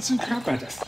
ganzen Körper. Das,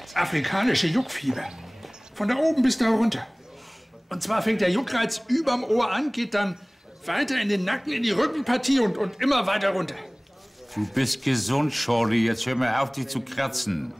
das afrikanische Juckfieber. Von da oben bis da runter. Und zwar fängt der Juckreiz überm Ohr an, geht dann weiter in den Nacken, in die Rückenpartie und, und immer weiter runter. Du bist gesund, Shorty. Jetzt hör mal auf, dich zu kratzen.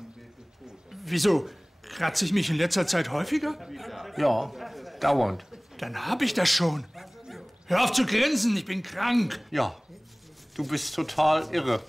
Wieso? Kratze ich mich in letzter Zeit häufiger? Ja, dauernd. Dann hab ich das schon. Hör auf zu grinsen, ich bin krank. Ja, du bist total irre.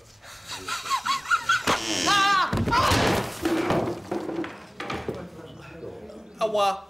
Aua,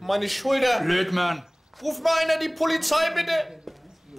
meine Schulter. Blödmann. Ruf mal einer die Polizei, bitte.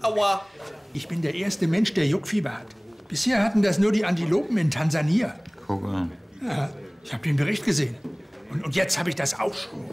Aua. Ich bin der erste Mensch, der Juckfieber hat. Bisher hatten das nur die Antilopen in Tansania. Guck an. Ja, ich habe den Bericht gesehen. Und, und jetzt habe ich das auch schon.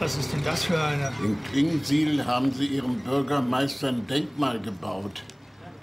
Was ist denn das für eine? In Klingsiel haben sie ihrem Bürgermeister ein Denkmal gebaut.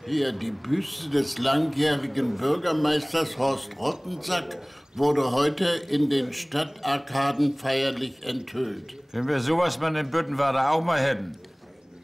Hier, die Büste des langjährigen Bürgermeisters Horst Rottensack wurde heute in den Stadtarkaden feierlich enthüllt. Wenn wir sowas mal in Büttenwader auch mal hätten.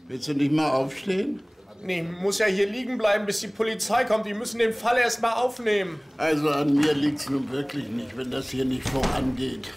Willst du nicht mal aufstehen? Nee, muss ja hier liegen bleiben, bis die Polizei kommt. Die müssen den Fall erst mal aufnehmen. Also an mir liegt's nun wirklich nicht, wenn das hier nicht vorangeht.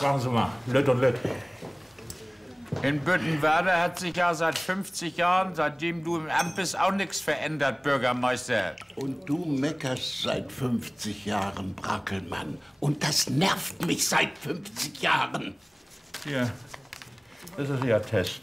Machen Sie mal, Lütt und Lütt. In Büttenwader hat sich ja seit 50 Jahren, seitdem du im Amt bist, auch nichts verändert, Bürgermeister. Und du meckerst seit 50 Jahren, Brackelmann. Und das nervt mich seit 50 Jahren. Hier, das ist Ihr Test.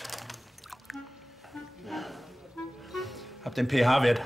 Hab den pH-Wert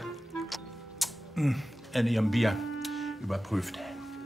in Ihrem Bier überprüft.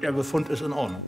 Der Befund ist in Ordnung.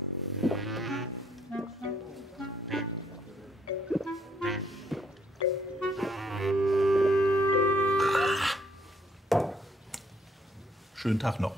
Schönen Tag noch.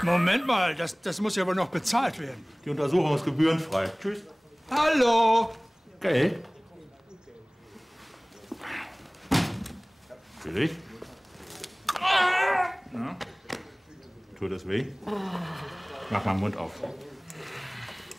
Moment mal, das, das muss ja wohl noch bezahlt werden. Die Untersuchung ist gebührenfrei. Tschüss. Hallo! Für dich? Ja. Tut das weh? Mach mal den Mund auf.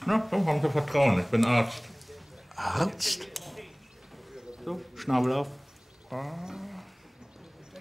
Na, komm, haben Sie Vertrauen. Ich bin Arzt. Arzt? So, Schnabel auf.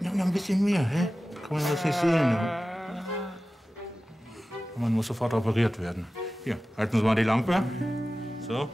Ja, noch ein bisschen mehr, hä? Kann man das nicht sehen? Man muss sofort operiert werden. Hier, halten Sie mal die Lampe. So.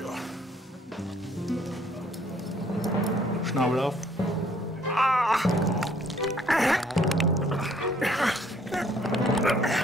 Ja. Schnabel auf. Ja.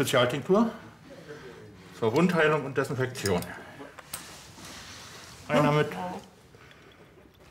Spezialtinktur zur Wundheilung und Desinfektion. Einer mit.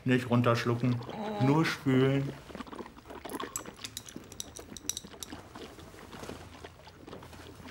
Nicht runterschlucken, nur spülen.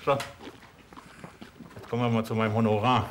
So. Jetzt kommen wir mal zu meinem Honorar.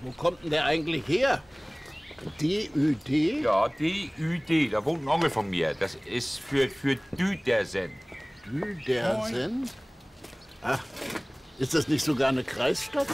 Wo kommt denn der eigentlich her? DÜD? Ja, DÜD, da wohnt ein Onkel von mir. Das ist für, für Düdersen. Düdersen? Ach, ist das nicht sogar eine Kreisstadt?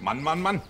Mann, Mann, Mann.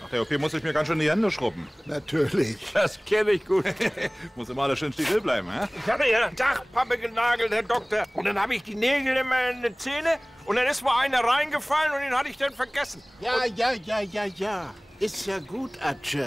Nach der OP muss ich mir ganz schön die Hände schrubben. Natürlich. Das kenne ich gut. Muss immer alles schön still bleiben, hä? Ich hatte ja Dachpappe genagelt, Herr Doktor. Und dann habe ich die Nägel immer in die Zähne. Und dann ist mal einer reingefallen und den hatte ich dann vergessen. Ja, ja, ja, ja, ja. Ist ja gut, Atsche.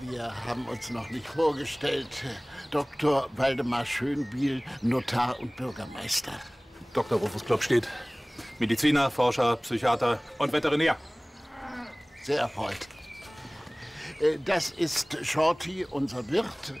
Wir haben uns noch nicht vorgestellt. Dr. Waldemar Schönbiel, Notar und Bürgermeister. Dr. Rufus Klopp steht. Mediziner, Forscher, Psychiater und Veterinär. Sehr erfreut. Äh, Das ist Shorty, unser Wirt.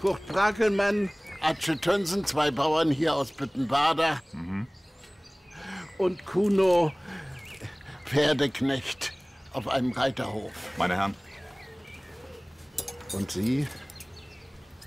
Kurt Brakelmann, Atsche Tönsen, zwei Bauern hier aus Büttenbader. Und Kuno, Pferdeknecht auf einem Reiterhof. Meine Herren, Und Sie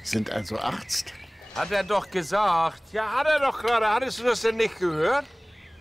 sind also Arzt? Hat er doch gesagt. Ja, hat er doch gerade. Hattest du das denn nicht gehört?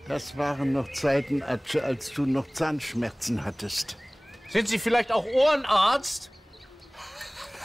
Das waren noch Zeiten, Atsche, als du noch Zahnschmerzen hattest. Sind Sie vielleicht auch Ohrenarzt?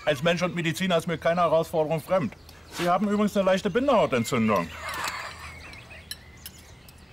Als Mensch und Mediziner ist mir keine Herausforderung fremd. Sie haben übrigens eine leichte Bindehautentzündung.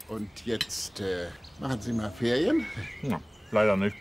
Und jetzt äh, machen Sie mal Ferien? Ja, leider nicht.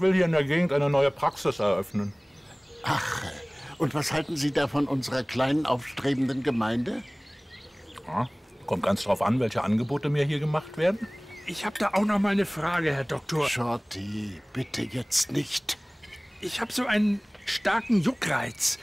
Ich will hier in der Gegend eine neue Praxis eröffnen. Ach, und was halten Sie da von unserer kleinen, aufstrebenden Gemeinde? Ja, kommt ganz drauf an, welche Angebote mir hier gemacht werden. Ich habe da auch noch mal eine Frage, Herr Doktor. Shorty, bitte jetzt nicht. Ich habe so einen starken Juckreiz.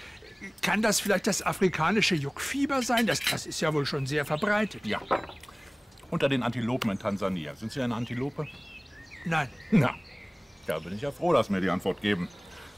Kann das vielleicht das afrikanische Juckfieber sein? Das, das ist ja wohl schon sehr verbreitet. Ja. Unter den Antilopen in Tansania. Sind Sie eine Antilope? Nein. Na, da bin ich ja froh, dass mir die Antwort geben.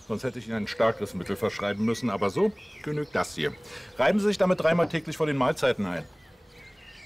Sonst hätte ich Ihnen ein starkes Mittel verschreiben müssen. Aber so genügt das hier. Reiben Sie sich damit dreimal täglich vor den Mahlzeiten ein.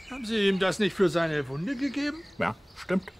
Haben Sie ihm das nicht für seine Wunde gegeben? Ja, stimmt.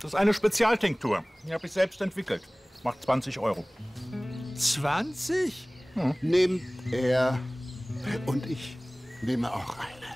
Das ist eine Spezialtinktur. Die habe ich selbst entwickelt. Macht 20 Euro. 20? Nehmt er und ich nehme auch eine.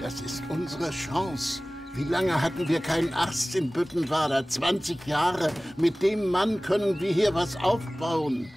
Das ist unsere Chance. Wie lange hatten wir keinen Arzt in Büttenwader? 20 Jahre. Mit dem Mann können wir hier was aufbauen.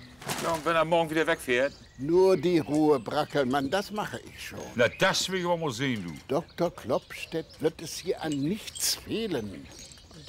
Ja, und wenn er morgen wieder wegfährt? Nur die Ruhe, Brackelmann, das mache ich schon. Na, das will ich aber mal sehen, du. Dr. Klopstedt wird es hier an nichts fehlen.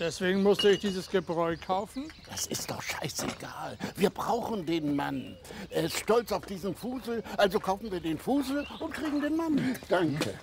Deswegen musste ich dieses Gebräu kaufen? Das ist doch scheißegal. Wir brauchen den Mann. Er ist stolz auf diesen Fusel, also kaufen wir den Fusel und kriegen den Mann. Danke.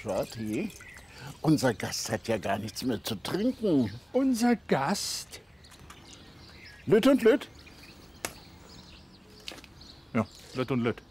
Shorty, unser Gast hat ja gar nichts mehr zu trinken. Unser Gast? Lütt und Lütt? Ja, Lütt und Lütt.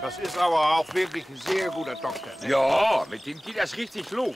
Das ist aber auch wirklich ein sehr guter Doktor. Ne? Ja, mit dem geht das richtig los.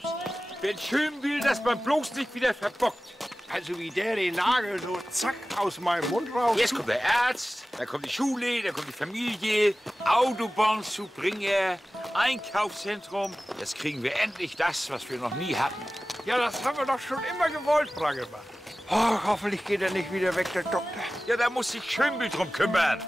Wenn schön will, dass man bloß nicht wieder verbockt. Also wie der den Nagel so zack aus meinem Mund raus. Erst kommt der Arzt, dann kommt die Schule, dann kommt die Familie, Autobahnzubringer, Einkaufszentrum. Jetzt kriegen wir endlich das, was wir noch nie hatten. Ja, das haben wir doch schon immer gewollt, Braggemann. Oh, hoffentlich geht er nicht wieder weg, der Doktor. Ja, da muss sich Schönbild drum kümmern.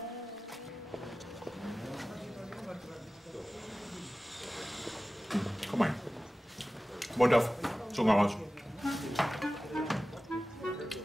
Mund auf. Zunge raus.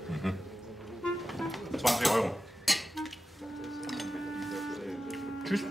Mhm. 20 Euro. Tschüss.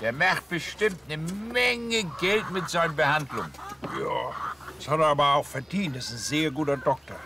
Der macht bestimmt eine Menge Geld mit seinen Behandlungen. Ja, das hat er aber auch verdient. Das ist ein sehr guter Doktor.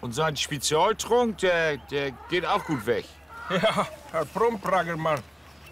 Und sein Spezialtrunk, der, der geht auch gut weg. Ja, Herr Brumpraggelmann.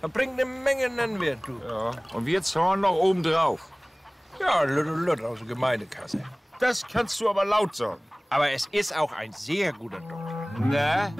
Er bringt eine Menge Nennwert, du. Ja. Und wir zahlen noch oben drauf. Ja, Lütt und Lütt aus der Gemeindekasse. Das kannst du aber laut sagen. Aber es ist auch ein sehr guter Doktor. Na?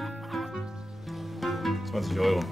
20 Euro.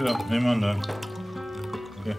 Ja, nehmen wir dann. Hier.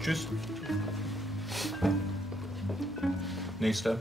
Tschüss. Nächster.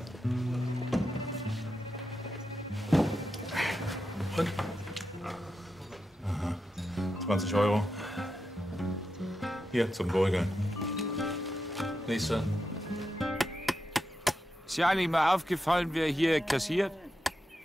Und? Aha. 20 Euro. Hier zum Beugeln. Nächster. Ist dir eigentlich mal aufgefallen, wer hier kassiert?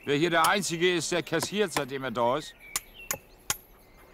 Wer hier der Einzige ist, der kassiert, seitdem er da ist?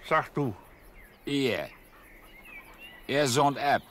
Sag du. Er. Er sonnt ab.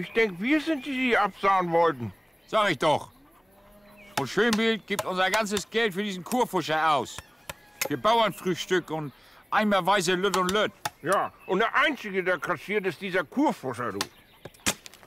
Ich denke, wir sind die, die absahen wollten. Sag ich doch. Und Schönbild gibt unser ganzes Geld für diesen Kurfuscher aus. Für Bauernfrühstück und einmal weiße Lütt und Lütt. Ja, und der Einzige, der kassiert, ist dieser Kurfuscher, du.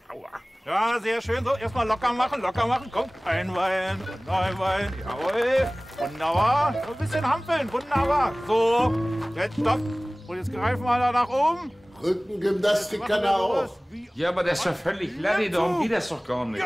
Aua. Ja, sehr schön. So, erstmal locker machen, locker machen. Komm, ein Wein und ein Wein. Jawohl. Wunderbar. So ein bisschen hampeln. Wunderbar. So, jetzt stopp. Und jetzt greifen wir da nach oben. Rückengymnastik kann er auch. Ja, aber das ist doch völlig lange, darum geht das doch gar nicht.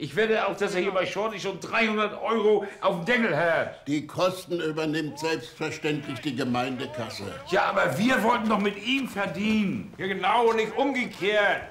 Ich wette auch, dass er hier bei Shorty schon 300 Euro auf dem Deckel hat. Die Kosten übernimmt selbstverständlich die Gemeindekasse. Ja, aber wir wollten doch mit ihm verdienen. Ja, genau, nicht umgekehrt.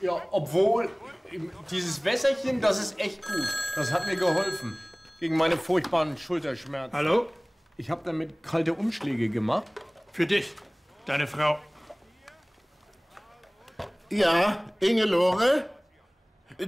Ja, obwohl, dieses Wässerchen, das ist echt gut. Das hat mir geholfen. Gegen meine furchtbaren Schulterschmerzen. Hallo? Ich habe damit kalte Umschläge gemacht. Für dich, deine Frau. Ja, Ingelore?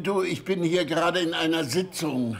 Du, ich bin hier gerade in einer Sitzung.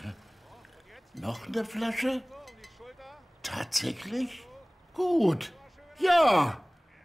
Noch eine Flasche? Tatsächlich? Gut. Ja,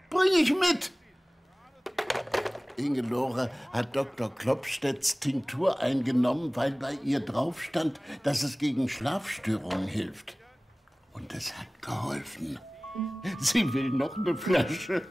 bring ich mit. Ingelore hat Dr. Klopstedts Tinktur eingenommen, weil bei ihr drauf stand, dass es gegen Schlafstörungen hilft. Und es hat geholfen. Sie will noch eine Flasche.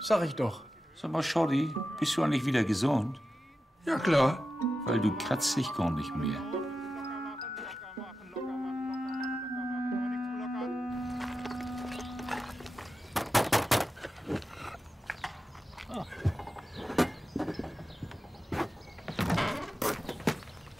Sag ich doch. Sag mal, Shorty, bist du eigentlich wieder gesund? Ja, klar. Weil du kratzt dich gar nicht mehr.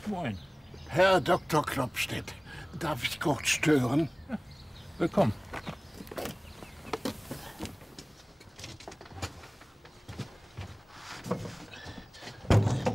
Moin. Herr Dr. Klopstedt, darf ich kurz stören? Willkommen.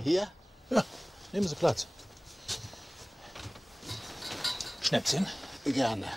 Hier? Ja, nehmen Sie Platz. Schnäpschen. Gerne.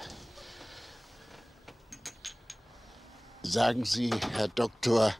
Sagen Sie, Herr Doktor,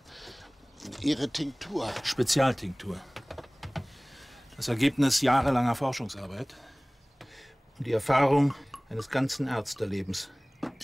Ihre Tinktur. Spezialtinktur. Das Ergebnis jahrelanger Forschungsarbeit und die Erfahrung eines ganzen Ärztelebens.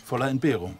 Voller Entbehrung.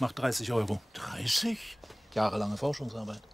Macht 30 Euro. 30? Jahrelange Forschungsarbeit.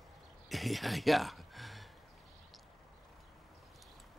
Ja, ja.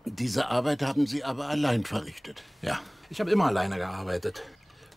Diese Arbeit haben Sie aber allein verrichtet. Ja, ich habe immer alleine gearbeitet.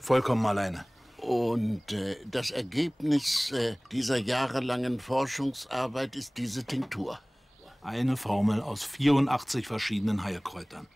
Vollkommen alleine. Und äh, das Ergebnis äh, dieser jahrelangen Forschungsarbeit ist diese Tinktur. Eine Formel aus 84 verschiedenen Heilkräutern.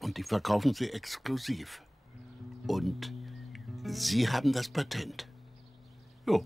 Und die verkaufen Sie exklusiv. Und Sie haben das Patent. Jo.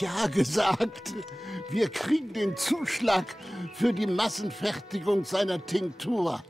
Ja gesagt. Wir kriegen den Zuschlag für die Massenfertigung seiner Tinktur.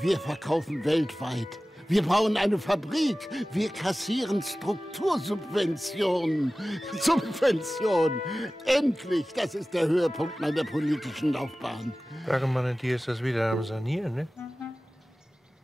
Wir verkaufen weltweit. Wir bauen eine Fabrik. Wir kassieren Struktursubventionen. Subventionen. Endlich. Das ist der Höhepunkt meiner politischen Laufbahn. Bergemann und die ist das wieder am Sanieren, ne?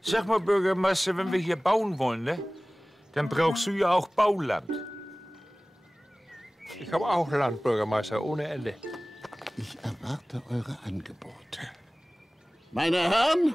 Sag mal, Bürgermeister, wenn wir hier bauen wollen, ne? Dann brauchst du ja auch Bauland. Ich habe auch Land, Bürgermeister, ohne Ende. Ich erwarte eure Angebote. Meine Herren,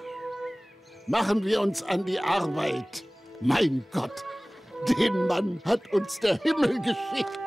machen wir uns an die Arbeit. Mein Gott, den Mann hat uns der Himmel geschickt.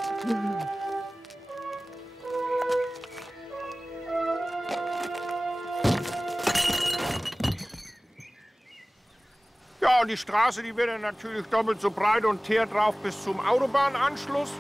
Ja, und die Straße, die wird dann natürlich doppelt so breit und teert drauf bis zum Autobahnanschluss.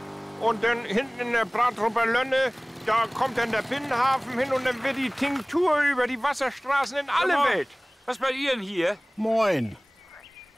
Und dann hinten in der Bratrupper Lönne, da kommt dann der Binnenhafen hin und dann wird die Tinktur über die Wasserstraßen in alle mal, Welt. Was bei Ihnen hier? Moin.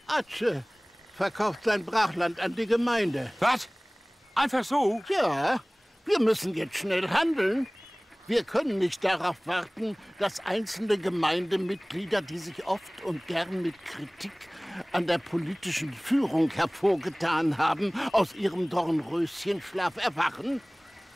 Atsche verkauft sein Brachland an die Gemeinde. Was? Einfach so? Ja, wir müssen jetzt schnell handeln. Wir können nicht darauf warten, dass einzelne Gemeindemitglieder, die sich oft und gern mit Kritik an der politischen Führung hervorgetan haben, aus ihrem Dornröschenschlaf erwachen.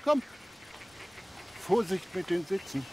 Komm, Vorsicht mit den Sitzen.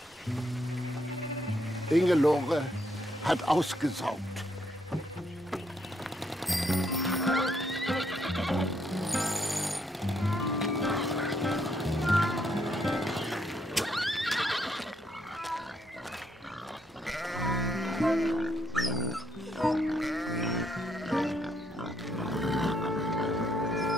Ingelore hat ausgesaugt.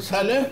Fertigungshalle,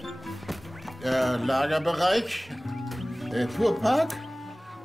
der Lagerbereich, der Fuhrpark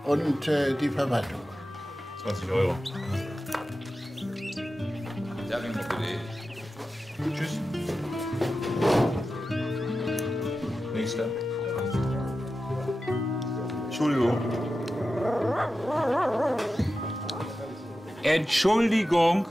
und äh, die Verwaltung. 20 Euro. Sag ich mal bitte. Tschüss. Nächster. Entschuldigung. Entschuldigung,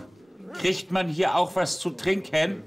kriegt man hier auch was zu trinken?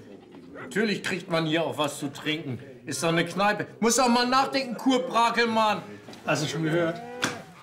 Natürlich kriegt man hier auch was zu trinken. Ist doch eine Kneipe. Muss auch mal nachdenken, Kurbrakelmann. Hast du schon gehört?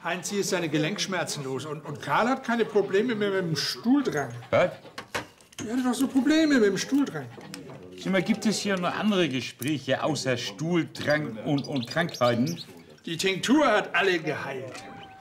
Heinz ist seine Gelenkschmerzen los und, und Karl hat keine Probleme mehr mit dem Stuhldrang. Was? Er hatte doch so Probleme mit dem Stuhldrang. Sag mal, gibt es hier noch andere Gespräche außer Stuhldrang und, und Krankheiten? Die Tinktur hat alle geheilt.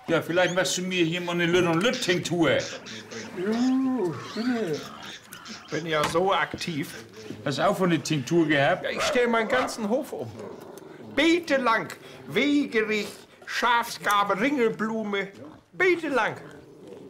Ja, vielleicht machst du mir hier mal eine Lütt und Lütt Tinktur. Bin ja so aktiv. Hast du auch von der Tinktur gehabt? Ich stelle meinen ganzen Hof um. Beetelang. Wegerich, Schafsgabe, Ringelblume. Beetelang.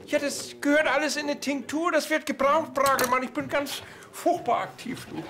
Ja, das gehört alles in eine Tinktur. Das wird gebraucht, Bragelmann. Ich bin ganz furchtbar aktiv. Du.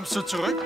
Kommst du zurück?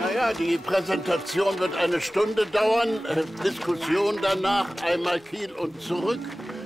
Naja, die Präsentation wird eine Stunde dauern, äh, Diskussion danach, einmal Kiel und zurück.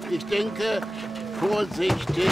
Ich denke, vorsichtig,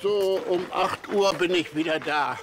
so um 8 Uhr bin ich wieder da.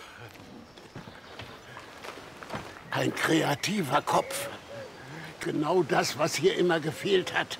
Ein kreativer Kopf. Genau das, was hier immer gefehlt hat.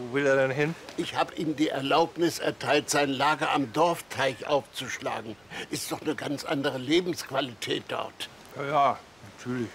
Wo will er denn hin? Ich habe ihm die Erlaubnis erteilt, sein Lager am Dorfteich aufzuschlagen. Ist doch eine ganz andere Lebensqualität dort. Ja, ja, natürlich.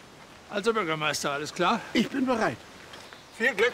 Also, Bürgermeister, alles klar? Ich bin bereit. Viel Glück.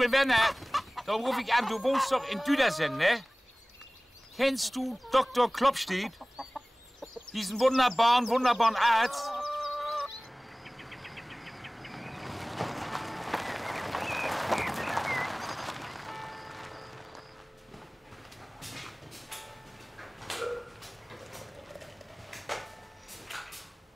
Onkel Werner, darum rufe ich an, du wohnst doch in Düdersen, ne? Kennst du Dr. Klopstedt? Diesen wunderbaren, wunderbaren Arzt?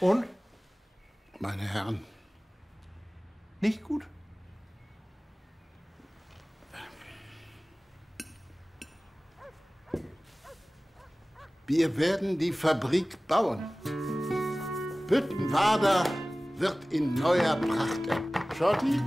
Und? Meine Herren, Nicht gut? wir werden die Fabrik bauen. Büttenwader wird in neuer Pracht. Shorty,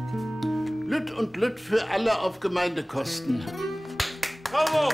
Lütt und Lütt für alle auf Gemeindekosten. Bravo!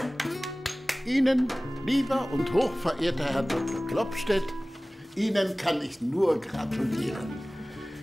Ihnen, lieber und hochverehrter Herr Dr. Klopstedt, Ihnen kann ich nur gratulieren.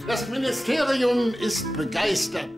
Das Ministerium ist begeistert.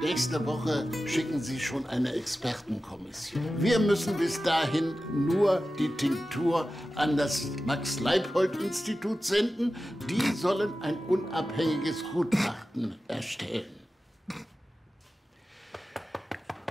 Nächste Woche schicken Sie schon eine Expertenkommission. Wir müssen bis dahin nur die Tinktur an das Max-Leipold-Institut senden. Die sollen ein unabhängiges Gutachten erstellen.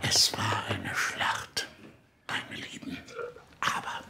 Es war eine Schlacht, meine Lieben. Aber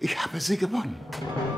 ich habe sie gewonnen.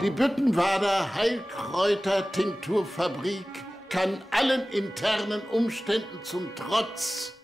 Die Büttenwader Heilkräuter Tinkturfabrik kann allen internen Umständen zum Trotz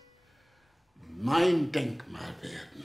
mein Denkmal werden.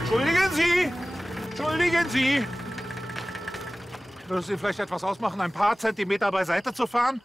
Entschuldigen Sie! Entschuldigen Sie! Würde Sie vielleicht etwas ausmachen, ein paar Zentimeter beiseite zu fahren?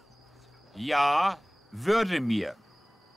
Ja, würde mir.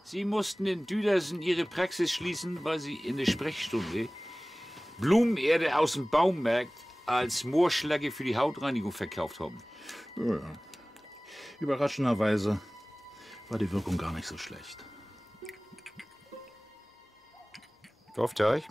Sie mussten in Düdersen Ihre Praxis schließen, weil Sie in der Sprechstunde Blumenerde aus dem Baumarkt als Moorschläge für die Hautreinigung verkauft haben. Ja. Überraschenderweise war die Wirkung gar nicht so schlecht. Kauft ihr euch?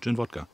Gin Wodka.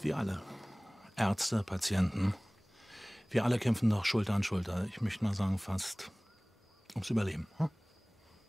Wir alle, Ärzte, Patienten, wir alle kämpfen doch Schulter an Schulter. Ich möchte mal sagen, fast ums Überleben. Hm?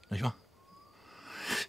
Nicht wahr?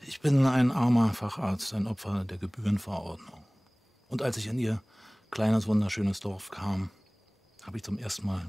Ich bin ein armer Facharzt, ein Opfer der Gebührenverordnung. Und als ich in Ihr kleines, wunderschönes Dorf kam, habe ich zum ersten Mal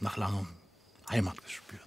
nach langem Heimat gespürt.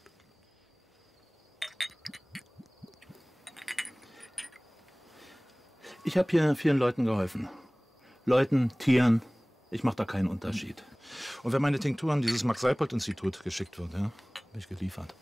Ich habe hier vielen Leuten geholfen. Leuten, Tieren. Ich mache da keinen Unterschied. Und wenn meine Tinktur an dieses Max-Seipold-Institut geschickt wird, ja, bin ich geliefert.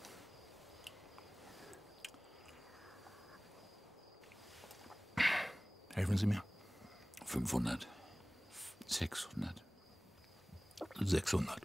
Helfen Sie mir. 500. 600. 600.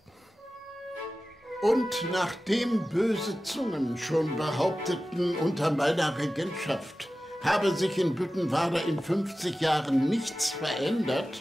Und nachdem böse Zungen schon behaupteten, unter meiner Regentschaft habe sich in Büttenwader in 50 Jahren nichts verändert,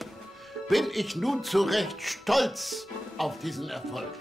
bin ich nun zu Recht stolz auf diesen Erfolg.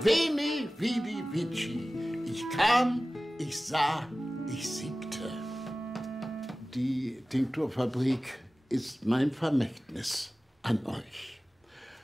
Veni, vidi, vici. Ich kam, ich sah, ich siegte. Die Tinkturfabrik ist mein Vermächtnis an euch.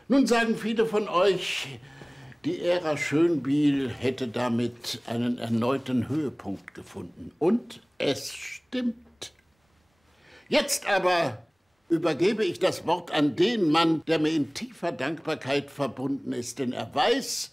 Nun sagen viele von euch, die Ära Schönbiel hätte damit einen erneuten Höhepunkt gefunden. Und es stimmt. Jetzt aber übergebe ich das Wort an den Mann, der mir in tiefer Dankbarkeit verbunden ist, denn er weiß,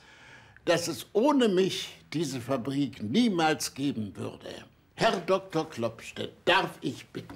dass es ohne mich diese Fabrik niemals geben würde. Herr Dr. Klopstedt, darf ich bitten.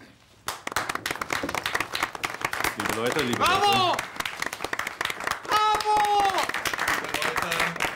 Liebe Leute, liebe Bravo! Bravo!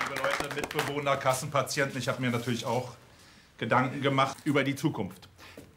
Liebe Leute, Mitbewohner, Kassenpatienten, ich habe mir natürlich auch Gedanken gemacht über die Zukunft.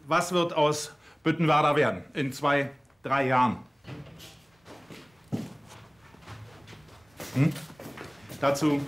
Was wird aus Büttenwerder werden in zwei, drei Jahren? Hm? Dazu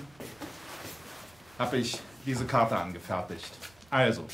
habe ich diese Karte angefertigt. Also,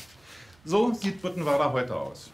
so sieht Büttenwerder heute aus.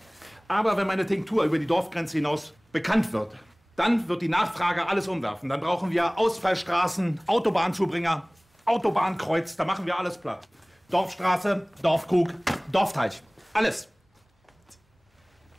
Aber wenn meine Tinktur über die Dorfgrenze hinaus bekannt wird, dann wird die Nachfrage alles umwerfen. Dann brauchen wir Ausfallstraßen, Autobahnzubringer, Autobahnkreuz, da machen wir alles platt. Dorfstraße, Dorfkrug, Dorfteich, alles.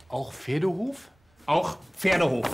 Auch Pferdehof? Auch Pferdehof.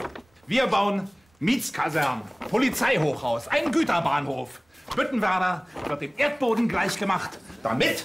Wir bauen Mietskasernen, Polizeihochhaus, einen Güterbahnhof. Büttenwerder wird dem Erdboden gleichgemacht, damit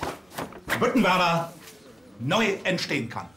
Büttenwerder neu entstehen kann.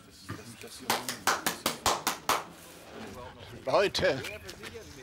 Leute,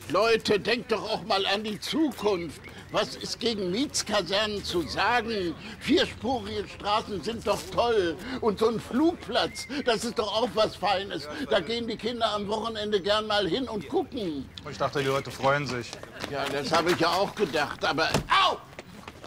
Leute, denkt doch auch mal an die Zukunft. Was ist gegen Mietskasernen zu sagen? Vierspurige Straßen sind doch toll. Und so ein Flugplatz, das ist doch auch was Feines. Da gehen die Kinder am Wochenende gern mal hin und gucken. Ich dachte, die Leute freuen sich. Ja, das habe ich ja auch gedacht, aber... Au!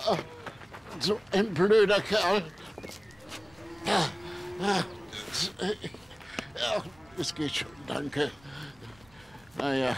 Ah, So ein blöder Kerl. Ja, ja, ja, es geht schon, danke. Naja,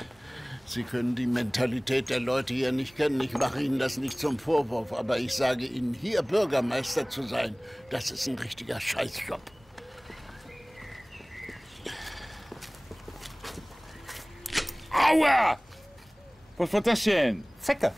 Sie können die Mentalität der Leute hier nicht kennen. Ich mache Ihnen das nicht zum Vorwurf, aber ich sage Ihnen, hier Bürgermeister zu sein, das ist ein richtiger Scheißjob. Aua! Was war das denn? Zecke.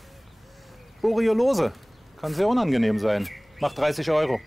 Borreliose. Kann sehr unangenehm sein. Macht 30 Euro.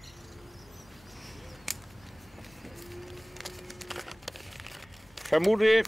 Vermute,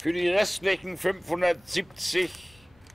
für die restlichen 570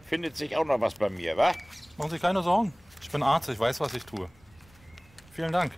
findet sich auch noch was bei mir, wa? Machen Sie keine Sorgen. Ich bin Arzt, ich weiß, was ich tue. Vielen Dank.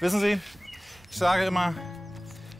Wissen Sie, ich sage immer,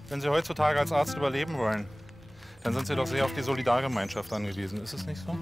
wenn Sie heutzutage als Arzt überleben wollen, dann sind Sie doch sehr auf die Solidargemeinschaft angewiesen. Ist es nicht so?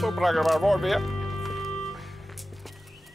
So, Bragger, was wollen wir?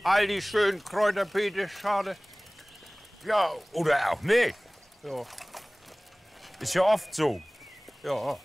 All die schönen Kräuterbeete, schade. Ja, oder auch nicht. Ja, Ist ja oft so, ja.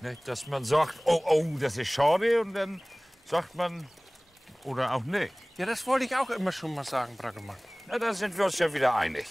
ne, dass man sagt, oh, oh, das ist schade und dann sagt man, oder auch nicht. Ja, das wollte ich auch immer schon mal sagen, Braggemann. Na, da sind wir uns ja wieder einig.